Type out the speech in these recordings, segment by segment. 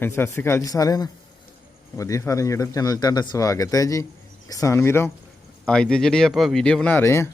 ਹਾਂਜੀ, ਸਤਿ ਸ਼੍ਰੀ ਅਕਾਲ ਜੀ ਸਾਰਿਆਂ ਨੂੰ। ਵਧੀਆ ਸਾਰੇ YouTube ਚੈਨਲ ਤੁਹਾਡਾ ਸਵਾਗਤ ਹੈ ਜੀ। ਕਿਸਾਨ ਵੀਰੋ, ਅੱਜ ਦੀ ਜਿਹੜੀ ਆਪਾਂ ਵੀਡੀਓ ਬਣਾ ਰਹੇ ਹਾਂ,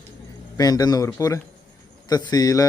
ਪਿੰਡ ਨੂਰਪੁਰ, ਤਹਿਸੀਲ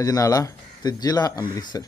ਅਜਨਾਲਾ ਤੇ ਜ਼ਿਲ੍ਹਾ ਅੰਮ੍ਰਿਤਸਰ।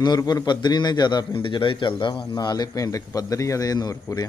ਨੂਰਪੁਰ ਪੱਧਰੀ ਨੇ ਜ਼ਿਆਦਾ ਪਿੰਡ ਜਿਹੜਾ ਇਹ ਚੱਲਦਾ ਵਾ, ਨਾਲ ਇਹ ਪਿੰਡ ਇੱਕ ਪੱਧਰੀ ਆ ਤੇ ਇਹ ਨੂਰਪੁਰ ਆ।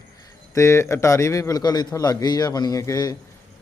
ਤੇ ਅਟਾਰੀ ਵੀ ਬਿਲਕੁਲ ਇੱਥੋਂ ਲੱਗੇ ਹੀ ਆ, ਬਣੀ ਹੈ ਕਿ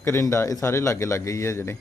ਕਰਿੰਡਾ, ਇਹ ਸਾਰੇ ਲਾਗੇ ਲੱਗੇ ਹੀ ਆ ਜਿਹੜੇ।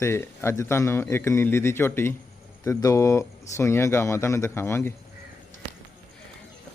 ਤੇ ਅੱਜ ਤੁਹਾਨੂੰ ਇੱਕ ਨੀਲੀ ਦੀ ਝੋਟੀ ਤੇ ਦੋ ਸੂਈਆਂ ਗਾਵਾਂ ਤੁਹਾਨੂੰ ਦਿਖਾਵਾਂਗੇ।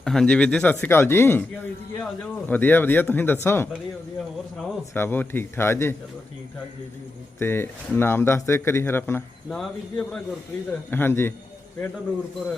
ਹਾਂਜੀ ਵੀਰ ਜੀ ਸਤਿ ਸ਼੍ਰੀ ਅਕਾਲ ਜੀ। ਕੀ ਹਾਲ ਵਧੀਆ ਵਧੀਆ ਤੁਸੀਂ ਦੱਸੋ? ਵਧੀਆ ਵਧੀਆ ਹੋਰ ਸੁਣਾਓ? ਸਭ ਠੀਕ ਠਾਕ ਜੀ। ਚਲੋ ਠੀਕ ਠਾਕ ਜੀ ਜੀ। ਤੇ ਨਾਮ ਦੱਸ ਦਿਓ ਕਰੀ ਫਿਰ ਆਪਣਾ। ਨਾਂ ਵੀਰ ਜੀ ਆਪਣਾ ਗੁਰਪ੍ਰੀਤ। ਹਾਂਜੀ। ਪਿੰਡ ਨੂਰਪੁਰ।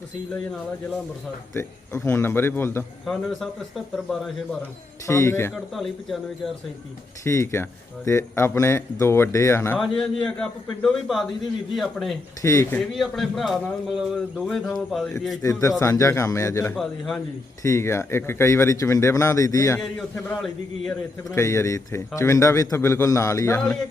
ਤਹਿਸੀਲ ਜਨਾਲਾ ਜ਼ਿਲ੍ਹਾ ਅੰਮ੍ਰਿਤਸਰ। ਤੇ ਫੋਨ ਨੰਬਰ ਵੀ ਬੋਲ ਦਿਓ। 9777712612 ਠੀਕ ਹੈ। 48955437 ਠੀਕ ਆ ਤੇ ਆਪਣੇ ਦੋ ਵੱਡੇ ਆ ਹਨਾ? ਹਾਂਜੀ ਹਾਂਜੀ ਇੱਕ ਆਪ ਪਿੰਡੋਂ ਵੀ ਪਾ ਦਈਦੀ ਵੀਰ ਜੀ ਆਪਣੇ। ਠੀਕ ਹੈ। ਇਹ ਵੀ ਆਪਣੇ ਭਰਾ ਨਾਲ ਮਤਲਬ ਦੋਵੇਂ ਥਾਵਾਂ ਪਾ ਆ, ਇੱਥੋਂ ਵੀ ਇੱਧਰ ਸਾਂਝਾ ਕੰਮ ਹੈ ਉੱਥੇ ਜਿਹੜਾ। ਪਾ ਦੀ ਹਾਂਜੀ। ਠੀਕ ਆ ਇੱਕ ਕਈ ਵਾਰੀ ਚਵਿੰਡੇ ਬਣਾ ਦਈਦੀ ਆ। ਕਈ ਵਾਰੀ ਉੱਥੇ ਬਣਾ ਲਈਦੀ ਕੀ ਯਾਰ ਇੱਥੇ ਬਣਾ ਕਈ ਵਾਰੀ ਇੱਥੇ। ਚਵਿੰਡਾ ਵੀ ਇੱਥੋਂ ਬਿਲਕੁਲ ਨਾਲ ਹੀ ਆ ਹਨਾ ਹੀ 1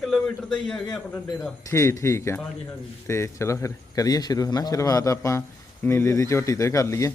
ਕਿਲੋਮੀਟਰ ਤੇ ਹੀ ਹੈਗੇ ਆਪਣਾ ਡੇਰਾ। ਠੀਕ ਠੀਕ ਆ ਹਾਂਜੀ ਹਾਂਜੀ। ਤੇ ਚਲੋ ਫਿਰ ਕਰੀਏ ਸ਼ੁਰੂ ਹਨਾ? ਸ਼ੁਰੂਆਤ ਆਪਾਂ ਨੀਲੀ ਦੀ ਝੋਟੀ ਤੇ ਕਰ ਲਈਏ।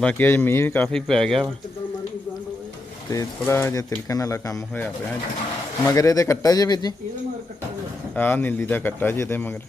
ਬਾਕੀ ਅੱਜ ਮੀਂਹ ਵੀ ਕਾਫੀ ਪੈ ਗਿਆ ਵਾ। ਤੇ ਥੋੜਾ ਜਿਹਾ ਤਿਲਕਣ ਵਾਲਾ ਕੰਮ ਹੋਇਆ ਪਿਆ ਅੱਜ। ਮਗਰ ਇਹਦੇ ਕੱਟਾ ਜੇ ਵੀਰ ਜੀ? ਇਹਦੇ ਨੀਲੀ ਦਾ ਕੱਟਾ ਜੀ ਇਹਦੇ ਮਗਰ।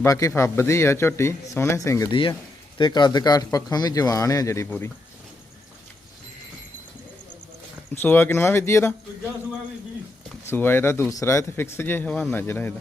ਬਾਕੀ ਫੱਬਦੀ ਆ ਝੋਟੀ, ਸੋਹਣੇ ਸਿੰਘ ਦੀ ਆ। ਤੇ ਕੱਦ ਕਾਠ ਪੱਖੋਂ ਵੀ ਜਵਾਨ ਆ ਜਿਹੜੀ ਪੂਰੀ। ਸੋਆ ਕਿਨਵਾ ਵਿਧੀ ਇਹਦਾ? ਦੂਜਾ ਸੁਆ ਵੀਰ ਜੀ। ਸੂਆ ਇਹਦਾ ਦੂਸਰਾ ਹੈ ਤੇ ਫਿਕਸ ਜੇ ਹਵਾਨਾ ਜਿਹੜਾ ਇਹਦਾ।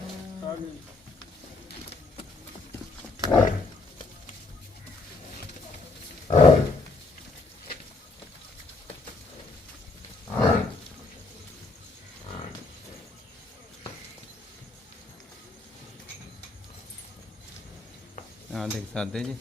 ਆ ਦੇਖ ਸਕਦੇ ਜੀ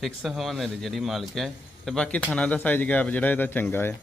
ਫਿਕਸ ਹਵਾਨੇ ਦੀ ਜਿਹੜੀ ਮਾਲਕ ਹੈ ਤੇ ਬਾਕੀ ਥਣਾ ਦਾ ਸਾਈਜ਼ ਗੈਪ ਜਿਹੜਾ ਇਹਦਾ ਚੰਗਾ ਹੈ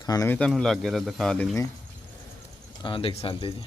ਥਣ ਵੀ ਤੁਹਾਨੂੰ ਲਾਗੇ ਤਾਂ ਦਿਖਾ ਦਿੰਨੇ ਆ। ਦੇਖ ਸਕਦੇ ਜੀ।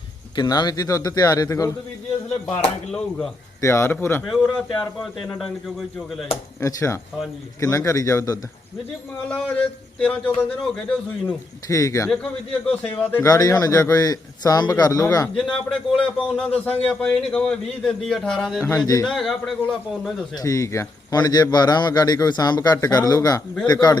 ਕਿੰਨਾ ਵੀ ਦੀ ਦੁੱਧ ਤਿਆਰ ਹੈ ਤੇ ਕੋਲ? ਦੁੱਧ ਵੀਰ ਜੀ ਇਸਲੇ 12 ਕਿਲੋ ਹੋਊਗਾ। ਤਿਆਰ ਪੂਰਾ? ਪਿਓਰਾ ਤਿਆਰ ਭਾਵੇਂ ਤਿੰਨ ਡੰਗ ਚੋਂ ਕੋਈ ਚੁਗ ਲੈ ਜੀ। ਅੱਛਾ। ਹਾਂਜੀ। ਕਿੰਨਾ ਕਰੀ ਜਾਓ ਦੁੱਧ? ਵੀਰ ਜੀ ਮੰਨ ਲਓ ਅਜੇ 13 14 ਦਿਨ ਹੋ ਗਏ ਜੋ ਸੂਈ ਨੂੰ। ਠੀਕ ਆ। ਦੇਖੋ ਵੀਰ ਜੀ ਅੱਗੋਂ ਸੇਵਾ ਤੇ ਗਾੜੀ ਹੁਣ ਜੇ ਕੋਈ ਸਾਂਭ ਕਰ ਲੂਗਾ ਜਿੰਨਾ ਆਪਣੇ ਕੋਲ ਆਪਾਂ ਉਹਨਾਂ ਦੱਸਾਂਗੇ ਆਪਾਂ ਇਹ ਨਹੀਂ ਕਹਾਂਗੇ 20 ਦਿੰਦੀ ਆ 18 ਦਿੰਦੀ ਆ। ਜਿੰਨਾ ਹੈਗਾ ਆਪਣੇ ਕੋਲ ਆਪਾਂ ਉਹਨਾਂ ਹੀ ਦੱਸਿਆ। ਠੀਕ ਆ। ਹੁਣ ਜੇ 12 ਵਾ ਗਾੜੀ ਕੋਈ ਸਾਂਭ ਘੱਟ ਕਰ ਲੂਗਾ ਤੇ। ਘਟ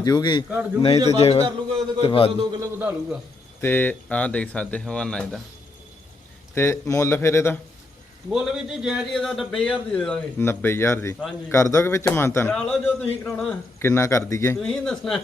ਜੂਗੀ। ਘਰ ਜੂ ਨਹੀਂ ਤੇ ਜੇ ਕਰ ਲੂਗਾ ਉਹਦੇ ਕੋਲ ਵੱਧ। 2 ਕਿਲੋ ਵਧਾ ਲੂਗਾ ਤੇ ਆਹ ਦੇਖ ਸਕਦੇ ਹਵਾਨਾ ਇਹਦਾ। ਤੇ ਮੁੱਲ ਫਿਰ ਇਹਦਾ? ਮੁੱਲ ਵੀਰ ਜੀ ਜੈ ਜੀ ਇਹਦਾ 90000 ਦੀ ਦੇ ਦਾਂਗੇ। 90000 ਦੀ। ਹਾਂਜੀ। ਕਰ ਦੋਗੇ ਵਿੱਚ ਮਾਨਤਨ ਕਰਾ ਲਓ ਜੋ ਤੁਸੀਂ ਕਰਾਉਣਾ। ਕਿੰਨਾ ਕਰ ਦਈਏ? ਤੁਸੀਂ ਦੱਸਣਾ।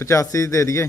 85 ਦੇ ਦਈਏ?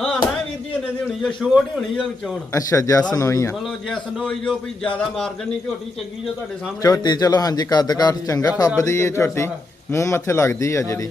ਹਾਂ ਨਾ ਵੀਰ ਜੀ ਇਹਨੇ ਦੀ ਹੋਣੀ ਜੋ ਛੋਟ ਹੀ ਹੋਣੀ ਜੋ ਵਿਚੋਂ ਅੱਛਾ ਜੈਸ ਨੋਈ ਆ। ਮਤਲਬ ਜੈਸ ਨੋਈ ਜੋ ਵੀ ਜ਼ਿਆਦਾ ਮਾਰਜਨ ਨਹੀਂ ਝੋਟੀ ਚੰਗੀ ਜੋ ਤੁਹਾਡੇ ਸਾਹਮਣੇ ਝੋਟੀ ਚਲੋ ਹਾਂਜੀ ਕੱਦ ਕਾਠ ਚੰਗਾ ਫੱਬਦੀ ਏ ਝੋਟੀ। ਮੂੰਹ ਮੱਥੇ ਲੱਗਦੀ ਆ ਜਿਹੜੀ।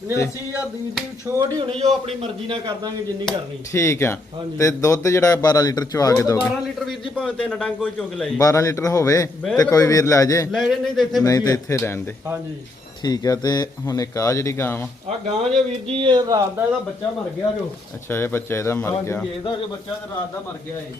80000 ਦੀ ਦੀ ਛੋਟ ਹੋਣੀ ਜੋ ਆਪਣੀ ਮਰਜ਼ੀ ਨਾਲ ਕਰ ਦਾਂਗੇ ਜਿੰਨੀ ਕਰਨੀ। ਠੀਕ ਆ। ਹਾਂਜੀ। ਤੇ ਦੁੱਧ ਜਿਹੜਾ 12 ਲੀਟਰ ਚਵਾ ਕੇ ਦੋਗੇ 12 ਲੀਟਰ ਵੀਰ ਜੀ ਭਾਵੇਂ ਤਿੰਨ ਡੰਗ ਕੋਈ ਚੁੱਕ ਲੈ ਜੀ 12 ਲੀਟਰ ਹੋਵੇ ਤੇ ਬਿਲਕੁਲ। ਕੋਈ ਵੀਰ ਲੈ ਜੇ। ਲੈ ਜੇ ਨਹੀਂ ਤੇ ਇੱਥੇ ਨਹੀਂ ਤੇ ਆ। ਇੱਥੇ ਰਹਿਣ ਦੇ। ਹਾਂਜੀ। ਠੀਕ ਆ ਤੇ ਹੁਣ ਇੱਕ ਆ ਜਿਹੜੀ ਗਾਂ ਵਾ। ਆ ਗਾਂ ਜੇ ਵੀਰ ਜੀ ਇਹ ਰਾਤ ਦਾ ਇਹਦਾ ਬੱਚਾ ਮਰ ਗਿਆ ਜੋ। ਅੱਛਾ ਇਹ ਬੱਚਾ ਇਹਦਾ ਮਰ ਗਿਆ। ਹਾਂਜੀ ਇਹਦਾ ਜੋ ਬੱਚਾ ਤੇ ਰਾਤ ਦਾ ਮਰ ਗਿਆ ਏ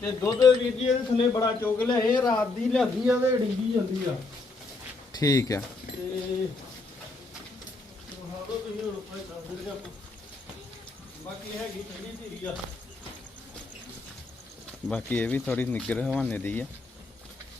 ਤੇ ਦੁੱਧ ਵੀਰ ਜੀ ਇਹਦੇ ਥੱਲੇ ਬੜਾ ਚੁੱਕ ਲਿਆ। ਇਹ ਰਾਤ ਦੀ ਲਿਆਂਦੀ ਆ ਤੇ ਡਿੱਗੀ ਜਾਂਦੀ ਆ। ਠੀਕ ਆ। ਤੇ ਹਾਲੋ ਤੁਸੀਂ ਹੁਣ ਉੱਪਰ ਕਰ ਦਿੰਦੇ ਬਾਕੀ ਹੈਗੀ ਠੰਡੀ ਧੀਰੀ ਆ। ਬਾਕੀ ਇਹ ਵੀ ਥੋੜੀ ਨਿੱਗਰ ਹਵਾਨੇ ਦੀ ਆ।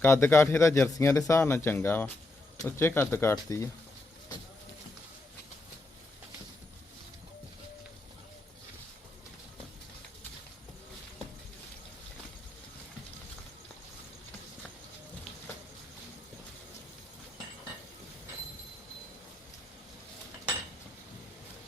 ਕੱਦ ਕਾਠ ਇਹਦਾ ਜਰਸੀਆਂ ਦੇ ਹਿਸਾਬ ਨਾਲ ਚੰਗਾ ਵਾ। ਉੱਚੇ ਕੱਦ ਕਾਠ ਦੀ ਆ।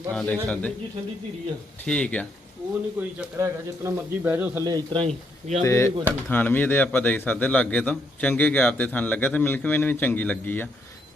ਬਾਕੀ ਦੇਖ ਸਕਦੇ। ਜੀ ਠੰਡੀ ਧੀਰੀ ਆ। ਠੀਕ ਆ। ਉਹ ਨਹੀਂ ਕੋਈ ਚੱਕਰ ਹੈਗਾ ਜਿਤਨਾ ਮਰਜ਼ੀ ਬਹਿ ਜਾਓ ਥੱਲੇ ਇਸ ਤਰ੍ਹਾਂ ਹੀ। ਤੇ ਥਣ ਵੀ ਇਹਦੇ ਆਪਾਂ ਦੇਖ ਸਕਦੇ ਲਾਗੇ ਤੋਂ। ਚੰਗੇ ਗੈਪ ਤੇ ਥਣ ਲੱਗਾ ਤੇ ਮਿਲਕ ਵੀ ਚੰਗੀ ਲੱਗੀ ਆ।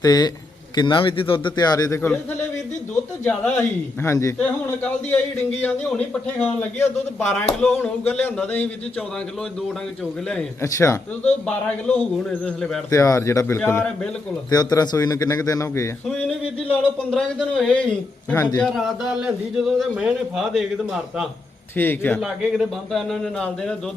ਤੇ ਕਿੰਨਾ ਵੀ ਦੀ ਦੁੱਧ ਤਿਆਰ ਇਹਦੇ ਕੋਲ? ਇਹ ਥੱਲੇ ਵੀਰ ਦੀ ਦੁੱਧ ਜ਼ਿਆਦਾ ਸੀ ਹਾਂਜੀ। ਤੇ ਹੁਣ ਕੱਲ ਦੀ ਆਈ ਡਿੰਗੀ ਜਾਂਦੀ ਹੁਣੇ ਪੱਠੇ ਖਾਣ ਲੱਗੀ ਆ ਦੁੱਧ 12 ਕਿਲੋ ਹੁਣ ਹੋਊਗਾ ਲਿਆਂਦਾ ਤੇ ਅਸੀਂ ਵੀਰ ਜੀ 14 ਕਿਲੋ ਦੋ ਡੰਗ ਚੋਗ ਲਿਆਏ ਆ। ਅੱਛਾ। ਤੇ ਦੁੱਧ 12 ਕਿਲੋ ਹੋਊ ਹੁਣ ਇਹਦੇ ਥੱਲੇ ਬੈਠ ਤਿਆਰ ਜਿਹੜਾ ਬਿਲਕੁਲ। ਤਿਆਰ ਹੈ ਬਿਲਕੁਲ। ਤੇ ਉਤਰਾ ਸੂਈ ਨੂੰ ਕਿੰਨੇ ਕੁ ਦਿਨ ਹੋ ਗਏ ਆ? ਸੂਈ ਨੇ ਵੀਰ ਲਾ ਲਓ 15 ਕੁ ਦਿਨ ਹੋਏ ਸੀ ਤੇ ਹਾਂਜੀ। ਬੱਚਾ ਰਾਤ ਦਾ ਲਿਆਂਦੀ ਜਦੋਂ ਤੇ ਮੈਂ ਨੇ ਫਾਹ ਦੇ ਕੇ ਤੇ ਮਾਰਤਾ। ਠੀਕ ਆ। ਲਾਗੇ ਕਿਤੇ ਬੰਦਾ ਇਹਨਾਂ ਨੇ ਨਾਲ ਦੇ ਨੇ ਦੁੱਧ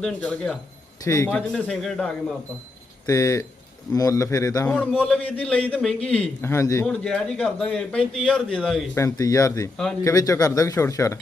ਦੇਣ ਚਲ ਗਿਆ। ਠੀਕ ਆ। ਮੱਝ ਨੇ ਸਿੰਗਲ ਢਾ ਕੇ ਮਾਰਤਾ। ਤੇ ਮੁੱਲ ਫਿਰ ਇਹਦਾ ਹੁਣ। ਮੁੱਲ ਵੀਰ ਦੀ ਲਈ ਤੇ ਮਹਿੰਗੀ ਸੀ। ਹਾਂਜੀ। ਹੁਣ ਜਾਇਜ਼ ਹੀ ਕਰ ਦਾਂਗੇ 35000 ਦੇ ਦਾਂਗੇ। 35000 ਦੀ। ਹਾਂਜੀ। ਕਿ ਵਿੱਚੋਂ ਕਰ ਦੋਗੇ ਛੋਟ ਛਾੜ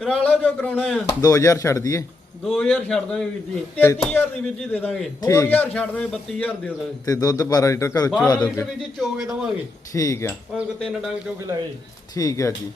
ਕਰਾ ਲਓ ਜੋ ਕਰਾਉਣਾ ਆ 2000 ਛੱਡ ਦਈਏ। 2000 ਛੱਡ ਦਾਂਗੇ ਵੀਰ ਜੀ। 33000 ਦੀ ਵੀਰ ਜੀ ਦੇ ਦਾਂਗੇ। ਹੋਰ 1000 ਛੱਡ ਦਾਂਗੇ 32000 ਦੇ ਦਾਂਗੇ। ਤੇ ਦੁੱਧ 12 ਲੀਟਰ ਘਰੋਂ ਚਵਾ 12 ਲੀਟਰ ਦੋਗੇ ਵੀਰ ਜੀ ਚੋਗੇ ਦਵਾਂਗੇ। ਠੀਕ ਆ। ਭਾਵੇਂ ਕੋਈ ਤਿੰਨ ਡੰਗ ਚੋਕੇ ਲਾਏ ਠੀਕ ਆ ਜੀ।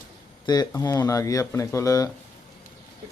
ਤੇ ਹੁਣ ਆ ਗਈ ਆਪਣੇ ਕੋਲ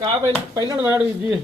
ਕਾ ਪਹਿਲਣ ਵੈੜ ਵੀਰ ਜੀ।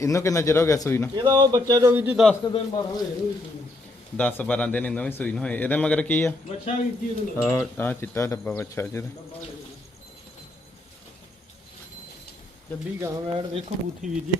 ਇਹਨੂੰ ਕਿੰਨਾ ਚਿਰ ਹੋ ਗਿਆ ਸੂਈ ਨੂੰ? ਇਹਦਾ ਉਹ ਬੱਚਾ ਜੋ ਵੀਰ ਜੀ 10 ਕੁ ਦਿਨ ਬਾਅਦ ਹੋਏ ਇਹਨੂੰ ਵੀ ਸੂਈ। 10 12 ਦਿਨ ਇਹਨੂੰ ਵੀ ਸੂਈ ਨੂੰ ਹੋਏ। ਇਹਦੇ ਮਗਰ ਕੀ ਆ? ਬੱਚਾ ਵੀਰ ਜੀ ਇਹਦੇ ਨਾਲ ਆ ਆ ਚਿੱਟਾ ਡੱਬਾ ਬੱਚਾ ਜਿਹਦਾ। ਜੱਬੀ ਗਾਂ ਵੈੜ ਵੇਖੋ ਬੂਥੀ ਵੀਰ ਜੀ।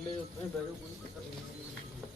ਥੱਲੇ ਉੱਥੇ ਬਹਿ ਜਾਓ ਕੋਈ ਚੱਕਰ ਨਹੀਂ।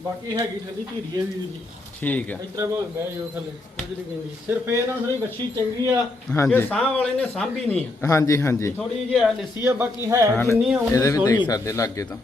ਬਾਕੀ ਹੈਗੀ ਠੰਡੀ ਧੀਰੀ ਹੈ ਵੀਰ ਜੀ। ਠੀਕ ਆ ਤਰ੍ਹਾਂ ਭਾਵੇਂ ਬਹਿ ਜਾਓ ਥੱਲੇ ਕੁਝ ਨਹੀਂ ਕਹਿੰਦੀ। ਸਿਰਫ ਇਹ ਨਾ ਸਰੀ ਵੱਛੀ ਚੰਗੀ ਆ ਹਾਂਜੀ। ਕਿ ਸਾਹ ਵਾਲੇ ਨੇ ਸਾਂਭੀ ਨਹੀਂ ਆ। ਹਾਂਜੀ ਹਾਂਜੀ। ਥੋੜੀ ਜਿਹੀ ਹੈ ਲਿੱਸੀ ਆ ਬਾਕੀ ਹੈ ਜਿੰਨੀ ਆ ਇਹਦੇ ਉਹਨੀ ਵੀ ਸੋਹਣੀ। ਦੇਖ ਸਕਦੇ ਲਾਗੇ ਤਾਂ।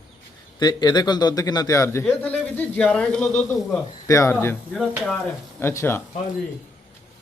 ਤੇ ਇਹਦੇ ਕੋਲ ਦੁੱਧ ਕਿੰਨਾ ਤਿਆਰ ਜੇ? ਇਹ ਥੱਲੇ ਵਿੱਚ 11 ਕਿਲੋ ਦੁੱਧ ਹੋਊਗਾ। ਤਿਆਰ ਜੀ। ਜਿਹੜਾ ਤਿਆਰ ਹੈ। ਅੱਛਾ। ਹਾਂਜੀ।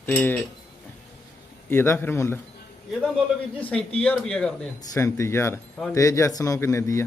ਤੇ ਇਹਦਾ ਫਿਰ ਮੁੱਲ? ਇਹਦਾ ਮੁੱਲ ਵੀਰ ਜੀ 37000 ਰੁਪਇਆ ਕਰਦੇ ਆ। 37000 ਹਾਂਜੀ। ਤੇ ਜੈਸਨੋ ਕਿੰਨੇ ਦੀ ਆ?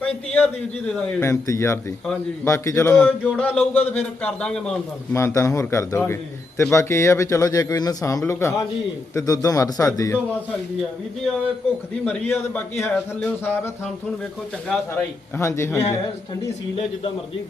35000 ਦੀ ਜੀ ਦੇ ਦਾਂਗੇ 35000 ਦੀ। ਹਾਂਜੀ। ਬਾਕੀ ਚਲੋ ਜਦੋਂ ਜੋੜਾ ਲਊਗਾ ਤਾਂ ਫਿਰ ਕਰ ਦਾਂਗੇ ਮਾਨਤਾਨ ਮਾਨਤਾਨ ਹੋਰ ਕਰ ਦੋਗੇ। ਹਾਂਜੀ। ਤੇ ਬਾਕੀ ਇਹ ਆ ਵੀ ਚਲੋ ਜੇ ਕੋਈ ਇਹਨੂੰ ਸਾਂਭ ਲੂਗਾ ਹਾਂਜੀ। ਤੇ ਦੁੱਧੋਂ ਵੱਧ ਸਕਦੀ ਆ। ਤੋਂ ਵੱਧ ਸਕਦੀ ਆ। ਵੀਰ ਜੀ ਆਹ ਭੁੱਖ ਦੀ ਮਰੀ ਆ ਤੇ ਬਾਕੀ ਹੈ ਥੱਲੇੋਂ ਸਾਫ਼ ਹੈ ਥਣ ਥੁਣ ਵੇਖੋ ਚੰਗਾ ਸਾਰਾ ਹੀ। ਹਾਂਜੀ ਇਹ ਹਾਂਜੀ। ਹੈ ਠੰਡੀ ਸੀਲ ਹੈ ਜਿੱਦਾਂ ਮਰਜ਼ੀ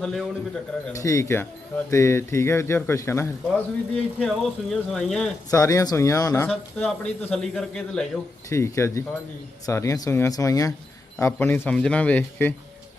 ਥੱਲੇ ਉਹ ਨਹੀਂ ਕੋਈ ਚੱਕਰ ਹੈਗਾ। ਠੀਕ ਆ। ਤੇ ਠੀਕ ਹੈ ਜੀ ਹੋਰ ਕੁਝ ਕਹਿਣਾ ਹੈ? ਬਸ ਵੀਰ ਜੀ ਇੱਥੇ ਆਓ ਸੂਈਆਂ ਸਵਾਈਆਂ। ਸਾਰੀਆਂ ਸੂਈਆਂ ਹੋਣਾ। ਸੱਤ ਆਪਣੀ ਤਸੱਲੀ ਕਰਕੇ ਤੇ ਲੈ ਜਾਓ। ਠੀਕ ਹੈ ਜੀ। ਹਾਂਜੀ। ਸਾਰੀਆਂ ਸੂਈਆਂ ਸਵਾਈਆਂ। ਆਪਣੀ ਸਮਝਣਾ ਵੇਖ ਕੇ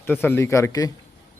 ਤਸੱਲੀ ਕਰਕੇ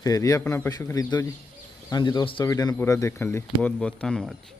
ਫੇਰ ਹੀ ਆਪਣਾ ਪਸ਼ੂ ਖਰੀਦੋ ਜੀ। ਹਾਂਜੀ ਦੋਸਤੋ ਵੀਡੀਓ ਨੂੰ ਪੂਰਾ ਦੇਖਣ ਲਈ ਬਹੁਤ ਬਹੁਤ ਧੰਨਵਾਦ ਜੀ।